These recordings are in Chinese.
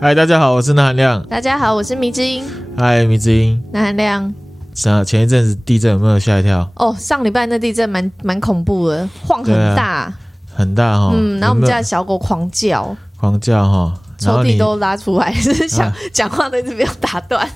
嗨，大家好，我是南韩亮。大家好，我是迷之音。嗨，迷之音。南韩亮。是啊，前一阵子地震有没有吓一跳？哦，上礼拜那地震蛮蛮恐怖的，晃很大，啊、很大哈、哦。嗯，然后我们家的小狗狂叫，狂叫哈、哦，抽屉都拉出来，是想讲、啊、话都一直没有打断。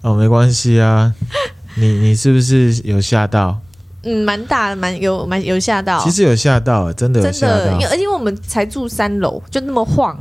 哦，没关系啊，你你是不是有吓到？嗯，蛮大的，蛮有蛮有吓到。其实有吓到，真的有吓到，真的，而且我们才住三楼，就那么晃。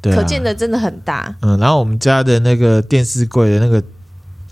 对、啊，可见的真的很大。嗯，然后我们家的那个电视柜的那个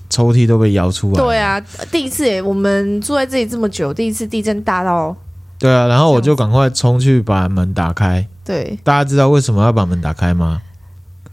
抽屉都被摇出来。对啊，第一次诶，我们住在这里这么久，第一次地震大到。对啊，然后我就赶快冲去把门打开。对，大家知道为什么要把门打开吗？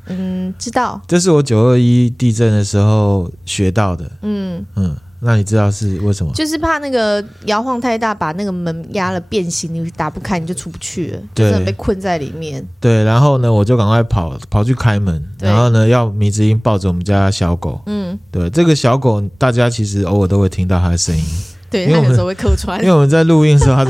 嗯，知道。这是我九二一地震的时候学到的。嗯嗯。那你知道是为什么？就是怕那个摇晃太大，把那个门压了变形，你打不开，你就出不去了，就真的被困在里面。对，然后呢，我就赶快跑跑去开门，然后呢，要迷之音抱着我们家小狗。嗯，对，这个小狗大家其实偶尔都会听到它的声音。对，因为有时候会客串，因为我们在录音的时候，它就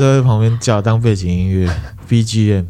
在旁边叫当背景音乐 BGM。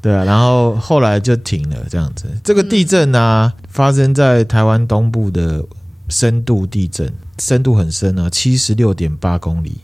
对啊，然后后来就停了，这样子。这个地震啊，嗯、发生在台湾东部的深度地震。深度很深啊，七十六点八公里，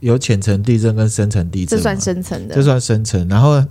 有浅层地震跟深层地震，这算深层的，这算深层。然后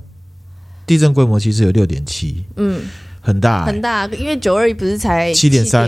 地震规模其实有六点七，嗯，很大、欸、很大，因为九二一不是才七点三，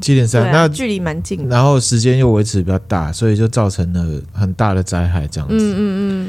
七点三，那距离蛮近的。然后时间又维持比较大，所以就造成了很大的灾害，这样子。嗯嗯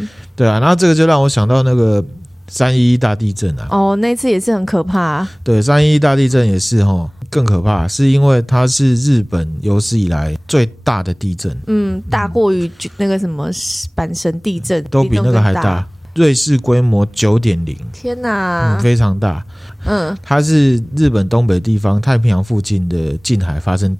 嗯，对啊。然后这个就让我想到那个。三一一大地震啊！哦，那次也是很可怕啊。对，三一一大地震也是齁，更可怕，是因为它是日本有史以来最大的地震。嗯，大过于那个什么阪神地震，都比那个还大。瑞士规模九点零，天哪，非常大。嗯，它是日本东北地方太平洋附近的近海发生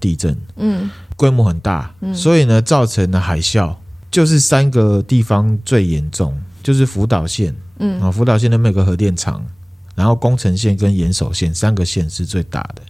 地震。嗯，规模很大，所以呢，造成了海啸，就是三个地方最严重，就是福岛县。嗯啊，福岛县的每个核电厂，然后宫城县跟岩手县三个县是最大的。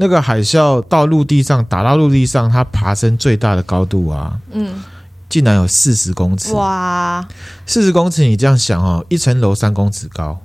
那个海啸到陆地上打到陆地上，它爬升最大的高度啊，嗯，竟然有四十公尺哇！四十公尺，你这样想哦，一层楼三公尺高，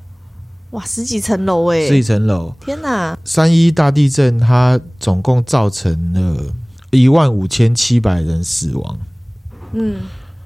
哇，十几层楼哎，十几层楼，天哪！三一大地震它总共造成了一万五千七百人死亡，嗯，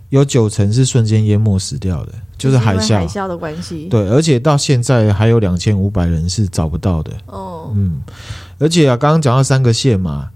有九成是瞬间淹没死掉的。就是海啸，海啸的关系。对，而且到现在还有两千五百人是找不到的。哦，嗯，而且啊，刚刚讲到三个县嘛，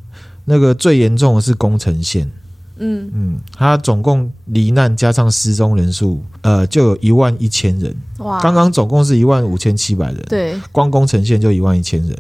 那个最严重的是宫城县。嗯嗯，它总共罹难加上失踪人数，呃，就有一万一千人。哇，刚刚总共是一万五千七百人。对，光宫城县就一万一千人。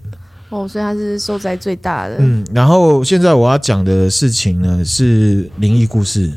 哦，所以它是受灾最大的。嗯，然后现在我要讲的事情呢是灵异故事。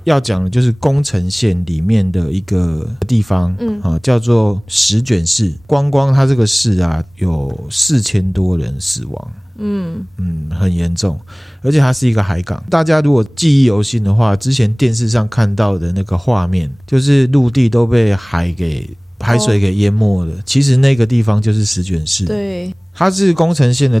要讲的就是宫城县里面的一个地方，嗯，啊，叫做石卷市。光光它这个市啊，有四千多人死亡，嗯嗯，很严重。而且它是一个海港。大家如果记忆犹新的话，之前电视上看到的那个画面，就是陆地都被海给海水给淹没了。其实那个地方就是石卷市，对，它是宫城县的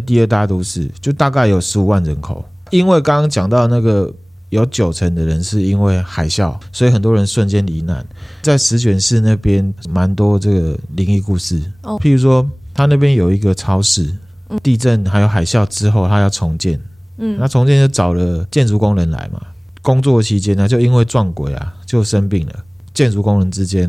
第二大都市，就大概有十五万人口。因为刚刚讲到那个。有九成的人是因为海啸，所以很多人瞬间罹难。在石卷市那边，蛮多这个灵异故事。哦，譬如说，他那边有一个超市，地震还有海啸之后，他要重建。嗯，那重建就找了建筑工人来嘛。工作期间呢，就因为撞鬼啊，就生病了。建筑工人之间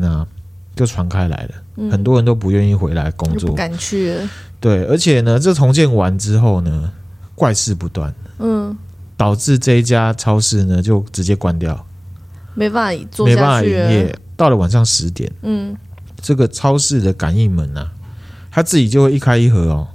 呢，就传开来了，很多人都不愿意回来工作，不敢去了。对，而且呢，这重建完之后呢，怪事不断。嗯。导致这一家超市呢，就直接关掉，没办法做，没办法营业。到了晚上十点，嗯，这个超市的感应门啊，它自己就会一开一合哦。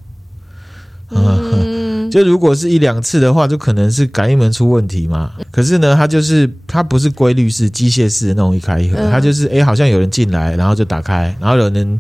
嗯，就如果是一两次的话，就可能是感应门出问题嘛。可是呢，它就是它不是规律式、机械式的那种一开一合，它就是哎，好像有人进来，然后就打开，然后有人。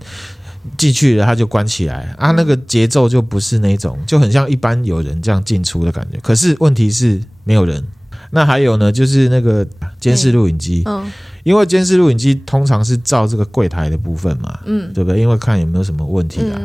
进去了，他就关起来啊，那个节奏就不是那种，就很像一般有人这样进出的感觉。可是问题是没有人。那还有呢，就是那个监视录影机，嗯，因为监视录影机通常是照这个柜台的部分嘛，嗯，对不对？因为看有没有什么问题啊。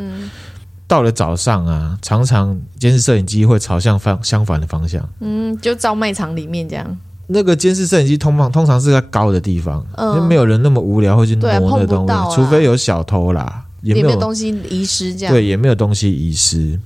到了早上啊，常常监视摄影机会朝向方相反的方向，嗯，就照卖场里面这样。那个监视摄影机通常通常是在高的地方，因为没有人那么无聊会去摸那东西，除非有小偷啦。也没有，东西遗失，这样对，也没有东西遗失。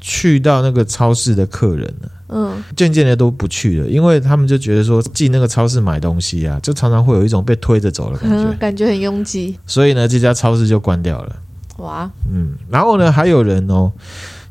去到那个超市的客人呢，嗯，渐渐的都不去了，因为他们就觉得说进那个超市买东西啊，就常常会有一种被推着走的感觉，嗯、感觉很拥挤。所以呢，这家超市就关掉了。哇，嗯，然后呢，还有人哦，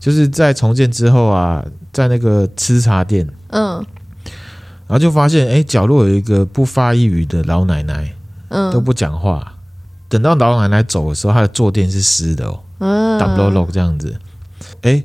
就是在重建之后啊，在那个吃茶店，嗯，然后就发现，哎，角落有一个不发一语的老奶奶，嗯，都不讲话。等到老奶奶走的时候，她的坐垫是湿的哦，嗯。lock 这样子，哎。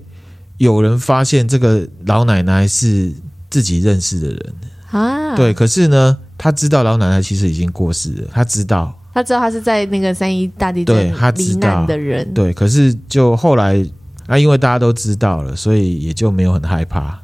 有人发现这个老奶奶是自己认识的人。啊，对，可是呢，他知道老奶奶其实已经过世了，他知道，他知道他是在那个三一大地震罹难的人，对，可是就后来啊，因为大家都知道了，所以也就没有很害怕，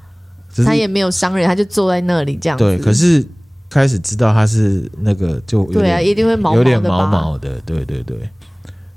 他也没有伤人，他就坐在那里这样子，对，可是开始知道他是那个就对啊，一定会毛毛有点毛毛的，对对对。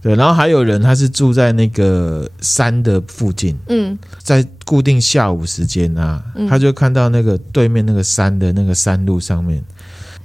对，然后还有人，他是住在那个山的附近，嗯，在固定下午时间啊，嗯、他就看到那个对面那个山的那个山路上面，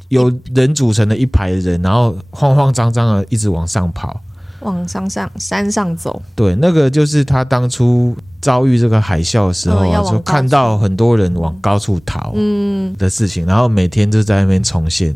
有人组成的一排人，然后慌慌张张的一直往上跑，往山上山上走。对，那个就是他当初遭遇这个海啸的时候啊，就看到很多人往高处逃，嗯。的事情，然后每天就在那边重现。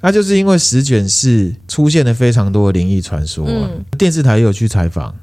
那就是因为十卷市出现了非常多的灵异传说，嗯，电视台也有去采访，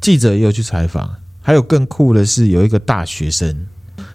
记者也有去采访，还有更酷的是有一个大学生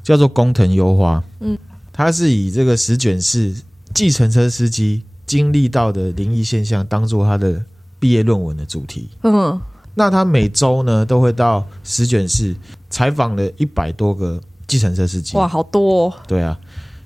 叫做工藤优花，嗯，他是以这个十卷市计程车司机经历到的灵异现象当做他的毕业论文的主题，嗯，那他每周呢都会到十卷市采访了一百多个计程车司机，哇，好多哦，对啊，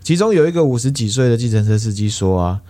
其中有一个五十几岁的计程车司机说啊。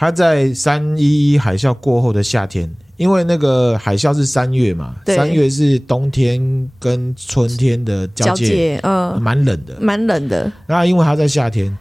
他在三一一海啸过后的夏天，因为那个海啸是三月嘛，三月是冬天跟春天的交界，嗯，蛮冷的，蛮冷的。那因为他在夏天，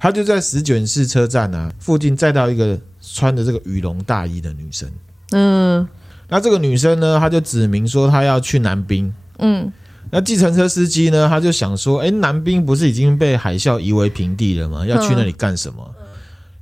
他就在石卷市车站啊附近载到一个穿着这个羽绒大衣的女生，嗯，那这个女生呢，她就指明说她要去南滨，嗯，那计程车司机呢，他就想说，哎，南滨不是已经被海啸夷为平地了吗？要去那里干什么？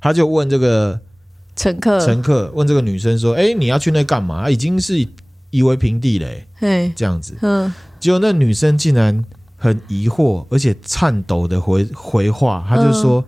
他就问这个乘客，乘客问这个女生说：“哎，你要去那干嘛？已经是夷为平地嘞。”嘿，这样子。嗯，结果那女生竟然很疑惑，而且颤抖的回回话，她就说：“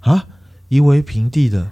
啊，夷为平地的，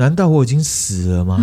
难道我已经死了吗？”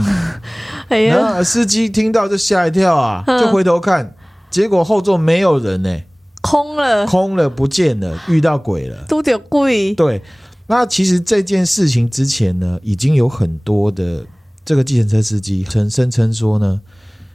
哎呀，司机听到就吓一跳啊，就回头看，结果后座没有人呢，空了，空了，不见了，遇到鬼了，都得鬼。对。那其实这件事情之前呢，已经有很多的这个计程车司机曾声称说呢，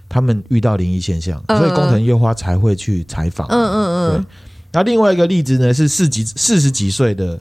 他们遇到灵异现象，所以工藤优花才会去采访。嗯嗯嗯。对。那另外一个例子呢，是四几四十几岁的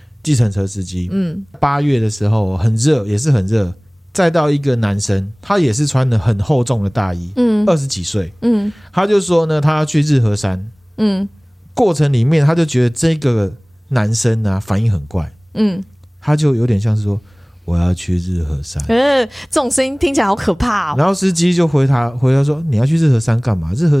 计程车司机。嗯。八月的时候很热，也是很热，再到一个男生，他也是穿的很厚重的大衣。嗯。二十几岁。嗯。他就说呢，他要去日和山。嗯。过程里面，他就觉得这个男生啊，反应很怪。嗯，他就有点像是说我要去日和山，嗯，这种声音听起来好可怕哦。然后司机就回他回他说，你要去日和山干嘛？日和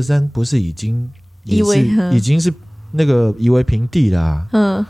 山不是已经已经已经是那个夷为平地啦、啊。嗯，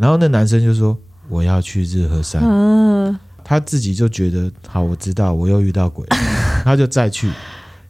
然后那男生就说我要去日和山，嗯，他自己就觉得好，我知道我又遇到鬼，他就再去，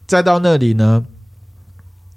再到那里呢，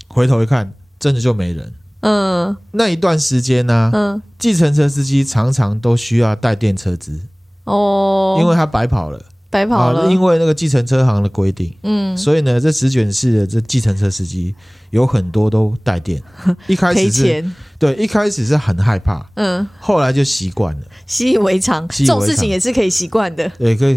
回头一看，真的就没人。嗯，那一段时间呢、啊，嗯，计程车司机常常都需要带电车资。哦，因为他白跑了，白跑了，因为那个计程车行的规定，嗯，所以呢，这十卷室的这计程车司机有很多都带电，一开始是，对，一开始是很害怕，嗯，后来就习惯了，习以为常，这种事情也是可以习惯的，对，可以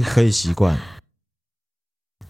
可以习惯，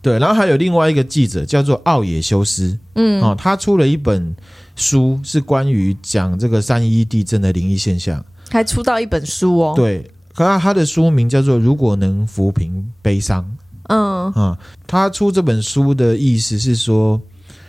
对，然后还有另外一个记者叫做奥野修斯，嗯，哦，他出了一本。书是关于讲这个三一一地震的灵异现象，还出到一本书哦。对，可是他的书名叫做《如果能抚平悲伤》。嗯啊，他出这本书的意思是说，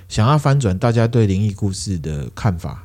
想要翻转大家对灵异故事的看法。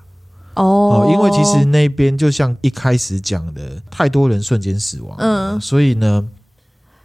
哦，因为其实那边就像一开始讲的，太多人瞬间死亡。嗯，所以呢，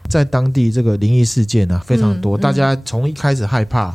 在当地这个灵异事件啊非常多，嗯嗯、大家从一开始害怕。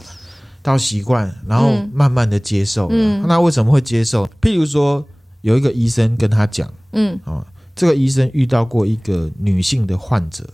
到习惯，然后慢慢的接受。嗯，那为什么会接受？譬如说，有一个医生跟他讲，嗯，啊，这个医生遇到过一个女性的患者，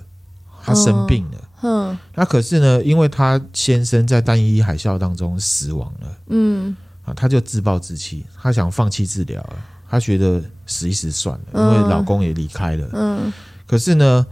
她生病了，嗯，那可是呢，因为她先生在单一海啸当中死亡了，嗯，啊，他就自暴自弃，她想放弃治疗了，他觉得死一死算了，因为老公也离开了，嗯，可是呢，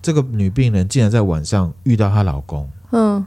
这个女病人竟然在晚上遇到她老公，嗯，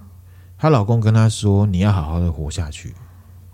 她老公跟她说：“你要好好的活下去。”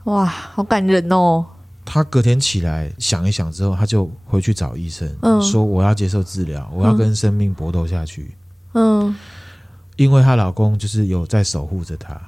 哇，好感人哦。她隔天起来想一想之后，她就回去找医生，嗯，说：“我要接受治疗，我要跟生命搏斗下去。”嗯。因为她老公就是有在守护着她，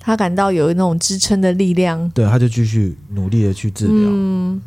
她感到有那种支撑的力量，对，她就继续努力的去治疗。嗯，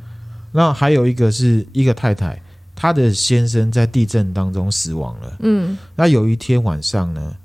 那还有一个是一个太太，她的先生在地震当中死亡了。嗯，那有一天晚上呢，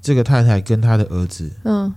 这个太太跟她的儿子，嗯，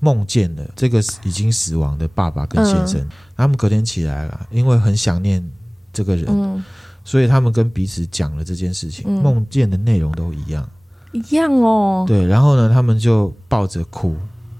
梦见了这个已经死亡的爸爸跟先生。嗯，他们隔天起来了，因为很想念这个人，嗯，所以他们跟彼此讲了这件事情，嗯，梦见的内容都一样。一样哦，对，然后呢，他们就抱着哭，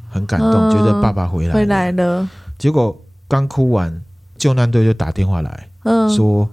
很感动，嗯、觉得爸爸回来了。回来了。结果刚哭完，救难队就打电话来，嗯，说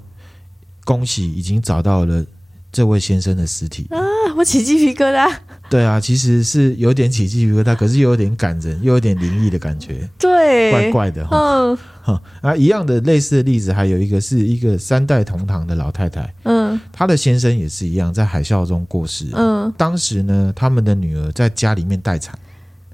恭喜已经找到了这位先生的尸体。啊，我起鸡皮疙瘩。对啊，其实是有点起鸡皮疙瘩，可是又有点感人，又有点灵异的感觉。对，怪怪的哈。嗯。啊，一样的类似的例子还有一个是一个三代同堂的老太太，嗯，她的先生也是一样，在海啸中过世，嗯，当时呢，他们的女儿在家里面待产，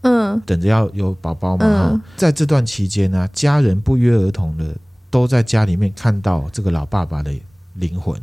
嗯，等着要有宝宝嘛，嗯，在这段期间呢，家人不约而同的都在家里面看到这个老爸爸的灵魂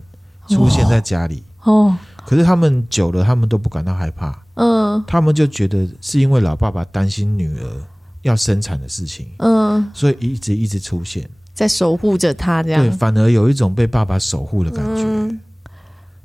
出现在家里，哦，可是他们久了，他们都不感到害怕，嗯，他们就觉得是因为老爸爸担心女儿。要生产的事情，嗯，所以一直一直出现。在守护着他，这样。对，反而有一种被爸爸守护的感觉，嗯，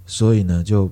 所以呢，就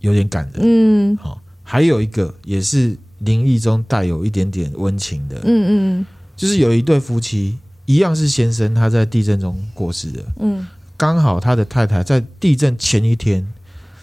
有点感人，嗯，好，还有一个也是灵异中带有一点点温情的，嗯嗯，就是有一对夫妻，一样是先生，他在地震中过世的，嗯，刚好他的太太在地震前一天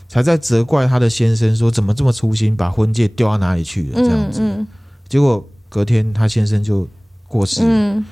才在责怪他的先生说怎么这么粗心，把婚戒丢到哪里去了，这样子，嗯嗯，结果。隔天，他先生就过世了，嗯，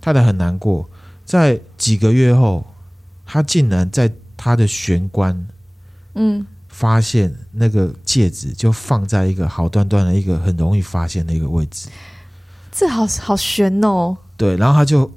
太太很难过。在几个月后，他竟然在他的玄关，嗯，发现那个戒指就放在一个好端端的一个很容易发现的一个位置。这好好悬哦。对，然后他就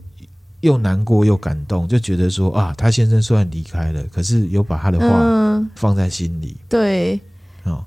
又难过又感动，就觉得说啊，他先生虽然离开了，可是有把他的话放在心里。嗯、对，哦，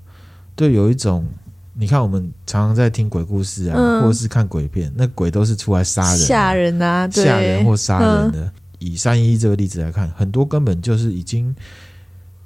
对，有一种。你看，我们常常在听鬼故事啊，嗯、或者是看鬼片，那鬼都是出来杀人、吓人啊，吓人或杀人的。嗯、以三一这个例子来看，很多根本就是已经，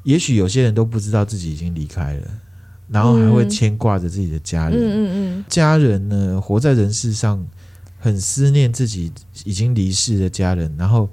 也许有些人都不知道自己已经离开了，然后还会牵挂着自己的家人。嗯嗯嗯，家人呢，活在人世上，很思念自己已经离世的家人，然后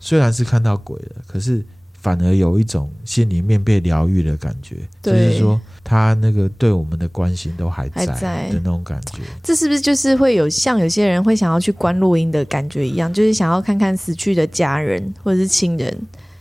虽然是看到鬼了，可是。反而有一种心里面被疗愈的感觉，就是说他那个对我们的关心都还在的那种感觉。这是不是就是会有像有些人会想要去关录音的感觉一样，就是想要看看死去的家人或者是亲人？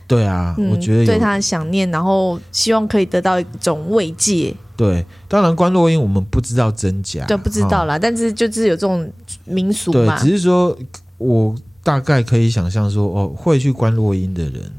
对啊，嗯、我觉得对他的想念，然后希望可以得到一种慰藉。对，当然关落音我们不知道真假，对，不知道啦。哦、但是就是有这种民俗嘛，对，只是说我大概可以想象说，哦，会去关落音的人。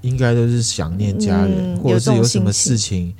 应该都是想念家人，嗯、或者是有什么事情，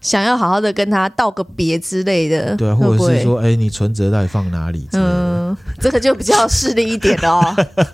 想要好好的跟他道个别之类的。对，或者是说，哎、欸，你存折到底放哪里？嗯，这个就比较势利一点哦。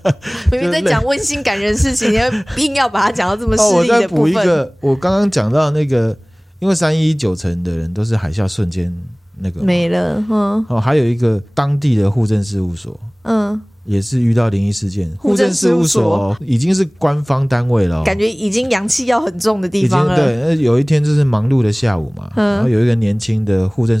明明在讲温馨感人的事情，你 要硬要把它讲到这么势利的部分。哦、我再补一个，我刚刚讲到那个，因为三一九成的人都是海啸瞬间那个没了。嗯，哦，还有一个当地的户政事务所。嗯。也是遇到灵异事件，户政事务所已经是官方单位了，感觉已经阳气要很重的地方了。对，那有一天就是忙碌的下午嘛，嗯、然后有一个年轻的户政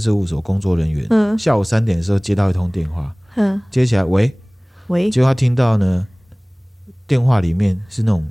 事务所工作人员，嗯、下午三点的时候接到一通电话，嗯、接起来，喂，喂，结果他听到呢，电话里面是那种，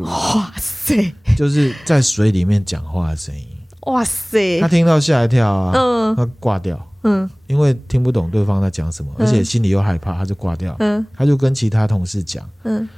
哇塞，就是在水里面讲话的声音，哇塞，他听到吓一跳啊，嗯，他挂掉。嗯，因为听不懂对方在讲什么，而且心里又害怕，他就挂掉。嗯，他就跟其他同事讲。嗯，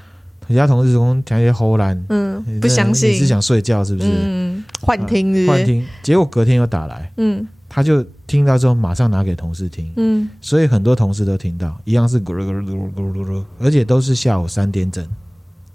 其他同事说：“讲一些唬烂。”嗯，不相信。你是想睡觉是不是？嗯，幻听是幻听。结果隔天又打来。嗯，他就听到之后马上拿给同事听。嗯，所以很多同事都听到，一样是咕噜咕噜咕噜咕噜咕噜，而且都是下午三点整。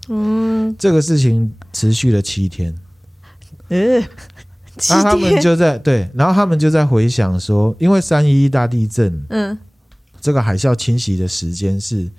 嗯，这个事情持续了七天。嗯，然后他们就在对，然后他们就在回想说，因为三一一大地震，嗯，这个海啸侵袭的时间是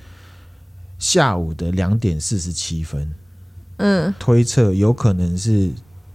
下午的两点四十七分，嗯，推测有可能是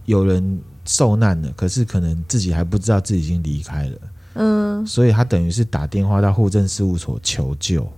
有人受难了，可是可能自己还不知道自己已经离开了，嗯，所以他等于是打电话到户政事务所求救，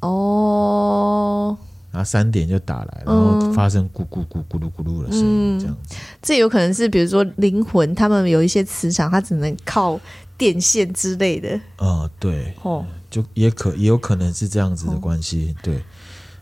哦。然后三点就打来，然后发生咕咕咕咕噜咕噜的声音，这样子、嗯。这有可能是比如说灵魂，他们有一些磁场，它只能靠电线之类的。哦，对，哦，就也可也有可能是这样子的关系。哦、对，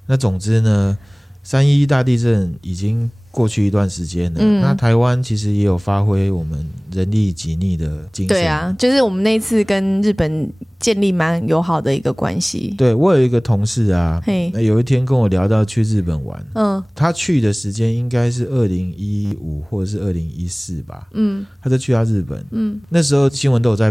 那总之呢，三一一大地震已经。过去一段时间了，嗯、那台湾其实也有发挥我们人力己逆的精神。对啊，就是我们那次跟日本建立蛮友好的一个关系。对，我有一个同事啊，嘿。有一天跟我聊到去日本玩，嗯，他去的时间应该是二零一五或者是二零一四吧，嗯，他就去到日本，嗯，那时候新闻都有在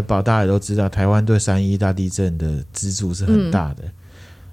报，大家也都知道台湾对三一大地震的资助是很大的，嗯、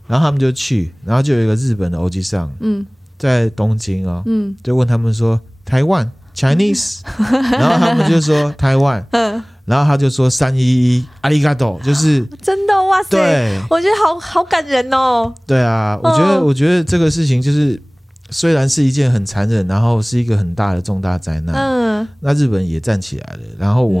然后他们就去，然后就有一个日本的欧吉上，嗯。在东京哦，嗯，就问他们说台湾 Chinese，然后他们就说台湾，嗯，然后他就说三一一阿里嘎多，就是真的？哇塞，对，我觉得好好感人哦。对啊，我觉得我觉得这个事情就是虽然是一件很残忍，然后是一个很大的重大灾难，嗯，那日本也站起来了，然后我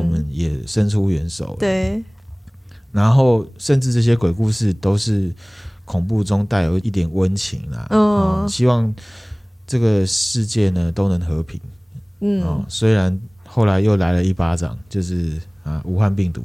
们也伸出援手，对，然后甚至这些鬼故事都是。恐怖中带有一点温情啦，嗯，希望这个世界呢都能和平，嗯，哦，虽然后来又来了一巴掌，就是啊，武汉病毒，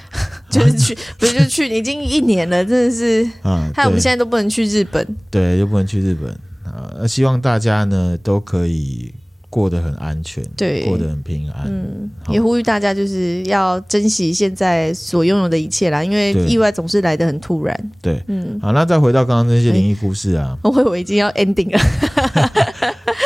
就是去，不是就去，已经一年了，真的是 啊，害我们现在都不能去日本，对，又不能去日本啊，希望大家呢都可以。过得很安全，对，过得很平安。嗯，也呼吁大家就是要珍惜现在所拥有的一切啦，因为意外总是来得很突然。对，嗯，好，那再回到刚刚那些灵异故事啊，我以为已经要 ending 了，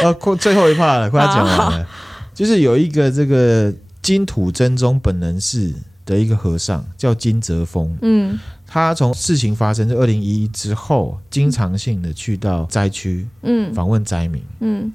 呃，快最后一 part 了，快要讲完了。就是有一个这个金土真宗本能寺的一个和尚叫金泽峰，嗯，他从事情发生在二零一一之后，经常性的去到灾区，嗯，访问灾民，嗯。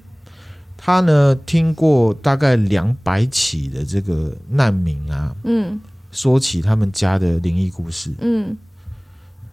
他呢，听过大概两百起的这个难民啊，嗯，说起他们家的灵异故事，嗯，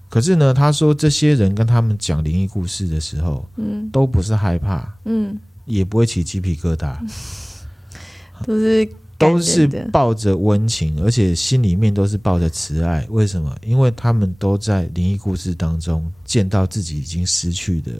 可是呢，他说这些人跟他们讲灵异故事的时候，嗯，都不是害怕，嗯，也不会起鸡皮疙瘩，都是都是抱着温情，而且心里面都是抱着慈爱。为什么？因为他们都在灵异故事当中见到自己已经失去的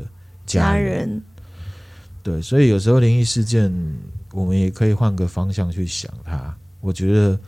家人。对，所以有时候灵异事件，我们也可以换个方向去想它。我觉得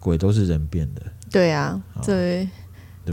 鬼都是人变的。对啊，对，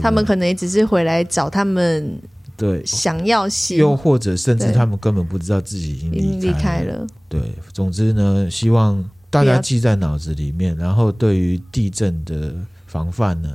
他们可能也只是回来找他们，对，想要死，又或者甚至他们根本不知道自己已经离开了。对，总之呢，希望大家记在脑子里面，然后对于地震的防范呢，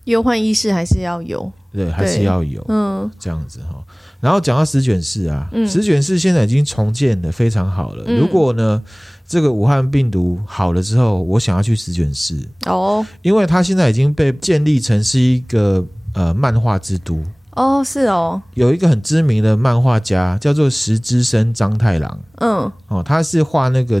忧患意识还是要有。对，还是要有，嗯，这样子哈。然后讲到十卷市啊，嗯、十卷市现在已经重建的非常好了。嗯、如果呢，这个武汉病毒好了之后，我想要去十卷市哦，因为它现在已经被建立成是一个呃漫画之都。哦，是哦，有一个很知名的漫画家叫做石之森章太郎，嗯，哦，他是画那个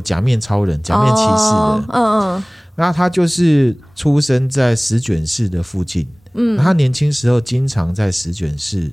假面超人、假面骑士的，哦、嗯嗯，那他就是出生在十卷市的附近。嗯，他年轻时候经常在十卷市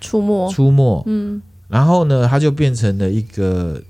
出没，出没。嗯，然后呢，他就变成了一个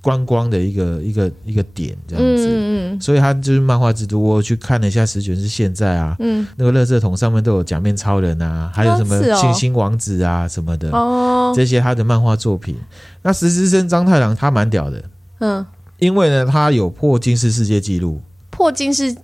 观光的一个一个一个点，这样子。嗯嗯。所以他就是漫画之都。我去看了一下十卷市现在啊，嗯，那个垃圾桶上面都有假面超人啊，还有什么星星王子啊什么的哦，这些他的漫画作品。那石之森章太郎他蛮屌的，嗯，因为呢，他有破金氏世界纪录，破金氏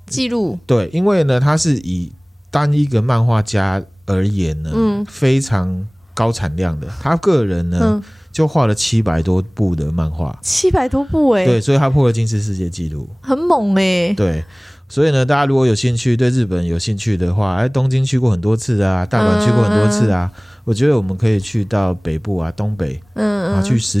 纪录。对，因为呢，他是以单一个漫画家而言呢，嗯，非常高产量的。他个人呢，嗯、就画了七百多部的漫画，七百多部哎、欸，对，所以他破了金氏世界纪录，很猛哎、欸。对，所以呢，大家如果有兴趣，对日本有兴趣的话，哎，东京去过很多次啊，大阪去过很多次啊。嗯我觉得我们可以去到北部啊，东北，嗯，啊，去十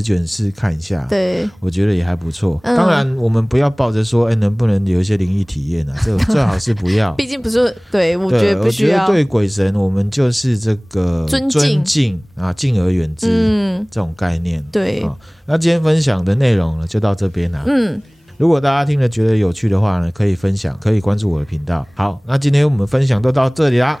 卷市看一下，对，我觉得也还不错。嗯、当然，我们不要抱着说，哎，能不能有一些灵异体验啊？这 最好是不要。毕竟不是，对，我觉得不需要。我觉得对鬼神，我们就是这个尊敬，啊，敬而远之，嗯，这种概念。对、啊，那今天分享的内容呢，就到这边了、啊。嗯。如果大家听了觉得有趣的话呢，可以分享，可以关注我的频道。好，那今天我们分享都到这里啦，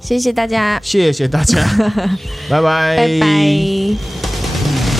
谢谢大家，谢谢大家，拜拜，拜拜。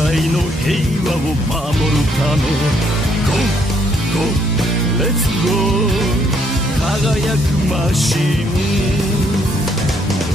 界の平和を守るため。Go, go, let's go 辉くマシン。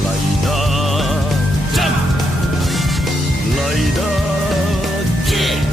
ライダージャンプ。ライダーキッ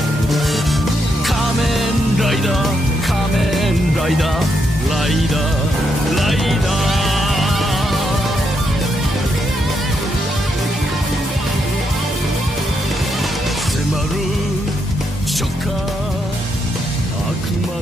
仮面ライダー仮面ライダー。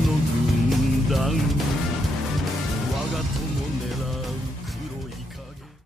の軍団。